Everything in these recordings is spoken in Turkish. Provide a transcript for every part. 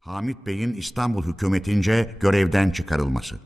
Hamit Bey'in İstanbul hükümetince görevden çıkarılması.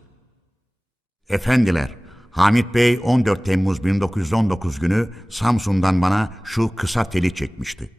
Efendiler, Hamit Bey 14 Temmuz 1919 günü Samsun'dan bana şu kısa teli çekmişti.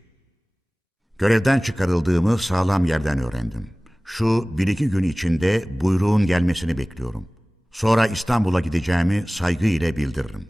Görevden çıkarıldığımı sağlam yerden öğrendim. Şu bir iki gün içinde buyruğun gelmesini bekliyorum. Sonra İstanbul'a gideceğimi saygı ile bildiririm.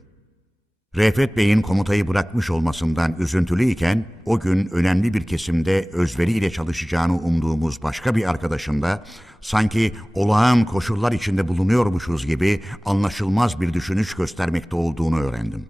Refet Bey'in komutayı bırakmış olmasından üzüntülüyken o gün önemli bir kesimde özveriyle çalışacağını umduğumuz başka bir arkadaşın da sanki olağan koşullar içinde bulunuyormuşuz gibi anlaşılmaz bir düşünüş göstermekte olduğunu öğrendim.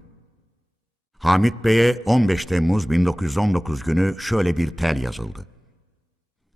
Hamit Bey'e 15 Temmuz 1919 günü şöyle bir tel yazıldı.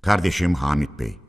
Kardeşim Hamit Bey,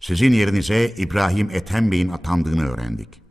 sizin yerinize İbrahim Ethem Bey'in atandığını öğrendik.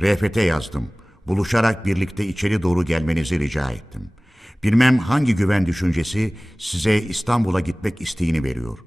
Refet'e yazdım. Buluşarak birlikte içeri doğru gelmenizi rica ettim. Bilmem hangi güven düşüncesi size İstanbul'a gitmek isteğini veriyor.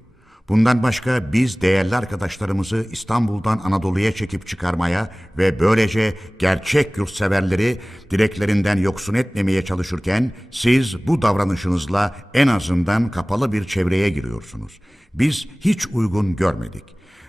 Bundan başka biz değerli arkadaşlarımızı İstanbul'dan Anadolu'ya çekip çıkarmaya ve böylece gerçek yurtseverleri dileklerinden yoksun etmemeye çalışırken siz bu davranışınızla en azından kapalı bir çevreye giriyorsunuz. Biz hiç uygun görmedik.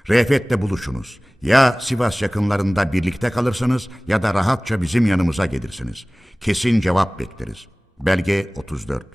Refet'le buluşunuz. Ya Sivas yakınlarında birlikte kalırsınız ya da rahatça bizim yanımıza gelirsiniz. Kesin cevap bekleriz. Belge 34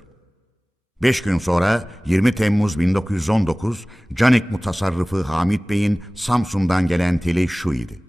Beş gün sonra 20 Temmuz 1919 Canik mutasarrıfı Hamit Bey'in Samsun'dan gelen teli şu idi.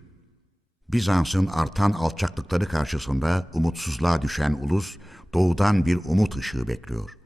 Bizans'ın artan alçaklıkları karşısında umutsuzluğa düşen ulus doğudan bir umut ışığı bekliyor.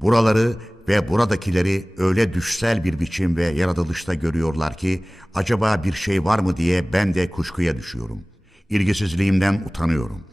Buraları ve buradakileri öyle düşsel bir biçim ve yaratılışta görüyorlar ki acaba bir şey var mı diye ben de kuşkuya düşüyorum. İlgisizliğimden utanıyorum.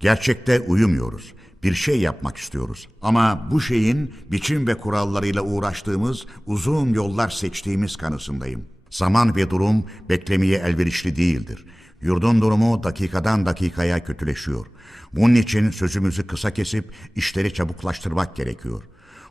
Gerçekte uyumuyoruz. Bir şey yapmak istiyoruz. Ama bu şeyin biçim ve kurallarıyla uğraştığımız, uzun yollar seçtiğimiz kanısındayım. Zaman ve durum beklemeye elverişli değildir. Yurdun durumu dakikadan dakikaya kötüleşiyor. Bunun için sözümüzü kısa kesip işleri çabuklaştırmak gerekiyor.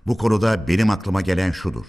Bu konuda benim aklıma gelen şudur.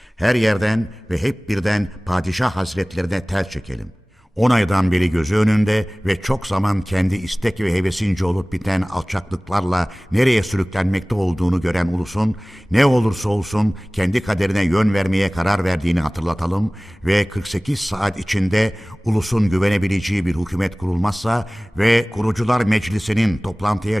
Her yerden ve hep birden padişah hazretlerine tel çekelim. On aydan beri gözü önünde ve çok zaman kendi istek ve hevesince olup biten alçaklıklarla nereye sürüklenmekte olduğunu gören ulusun, ne olursa olsun kendi kaderine yön vermeye karar verdiğini hatırlatalım ve 48 saat içinde ulusun güvenebileceği bir hükümet kurulmazsa ve kurucular meclisinin toplantıya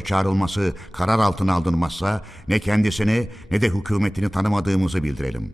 çağrılması karar altına alınmazsa ne kendisini ne de hükümetini tanımadığımızı bildirelim.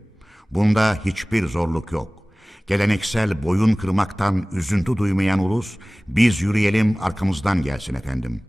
Bunda hiçbir zorluk yok. Geleneksel boyun kırmaktan üzüntü duymayan ulus, biz yürüyelim arkamızdan gelsin efendim.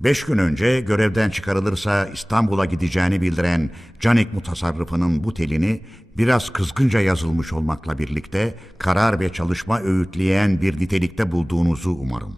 Beş gün önce görevden çıkarılırsa İstanbul'a gideceğini bildiren Canik mutasarrıfının bu telini biraz kızgınca yazılmış olmakla birlikte karar ve çalışma öğütleyen bir nitelikte bulduğunuzu umarım.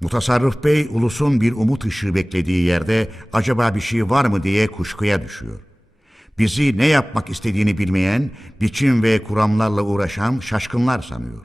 Mutasarrıf Bey ulusun bir umut ışığı beklediği yerde acaba bir şey var mı diye kuşkuya düşüyor. Bizi ne yapmak istediğini bilmeyen, biçim ve kuramlarla uğraşan şaşkınlar sanıyor.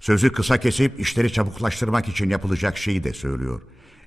Sözü kısa kesip işleri çabuklaştırmak için yapılacak şeyi de söylüyor.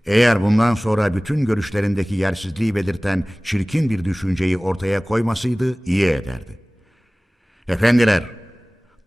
Eğer bundan sonra bütün görüşlerindeki yersizliği belirten çirkin bir düşünceyi ortaya koymasıydı iyi ederdi. Efendiler,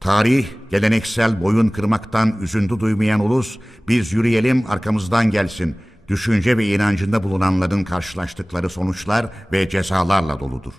tarih geleneksel boyun kırmaktan üzüntü duymayan ulus, biz yürüyelim arkamızdan gelsin. Düşünce ve inancında bulunanların karşılaştıkları sonuçlar ve cezalarla doludur.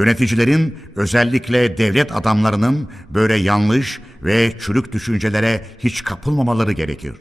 Yöneticilerin özellikle devlet adamlarının böyle yanlış ve çürük düşüncelere hiç kapılmamaları gerekir.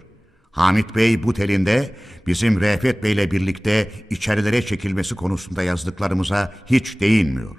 Hamit Bey bu telinde bizim Refet Bey ile birlikte içerilere çekilmesi konusunda yazdıklarımıza hiç değinmiyor.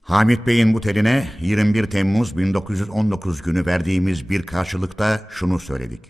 Hamit Bey'in bu teline 21 Temmuz 1919 günü verdiğimiz bir karşılıkta şunu söyledik.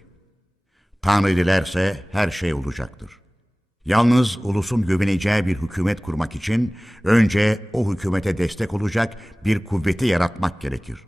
Tanrı dilerse her şey olacaktır. Yalnız ulusun güveneceği bir hükümet kurmak için önce o hükümete destek olacak bir kuvveti yaratmak gerekir.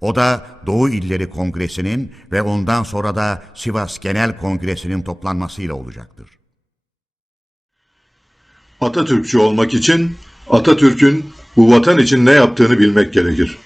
O da Doğu İlleri Kongresi'nin ve ondan sonra da Sivas Genel Kongresi'nin toplanmasıyla olacaktır. Atatürkçü olmak için Atatürk'ün bu vatan için ne yaptığını bilmek gerekir.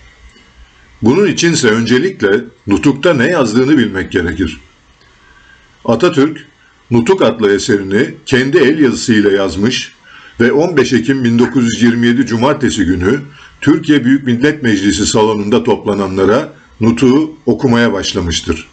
Bunun içinse öncelikle Nutuk'ta ne yazdığını bilmek gerekir. Atatürk, Nutuk adlı eserini kendi el yazısıyla yazmış ve 15 Ekim 1927 Cumartesi günü Türkiye Büyük Millet Meclisi salonunda toplananlara Nutuk'u okumaya başlamıştır.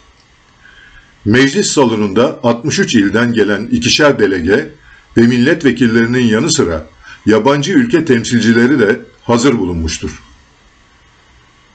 Meclis salonunda 63 ilden gelen ikişer delege ve milletvekillerinin yanı sıra yabancı ülke temsilcileri de hazır bulunmuştur.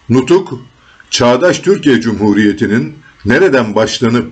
Nutuk, çağdaş Türkiye Cumhuriyeti'nin nereden başlanıp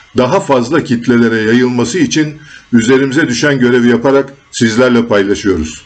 daha fazla kitlelere yayılması için üzerimize düşen görevi yaparak sizlerle paylaşıyoruz.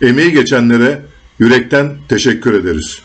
Emeği geçenlere yürekten teşekkür ederiz.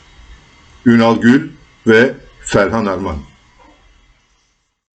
Ünal Gül ve Ferhan Arman.